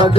Thank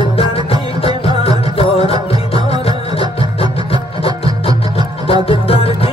you.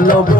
Lolo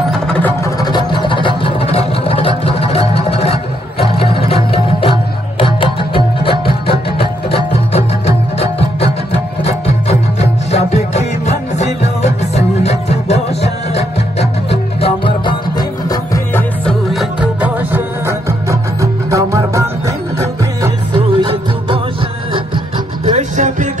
be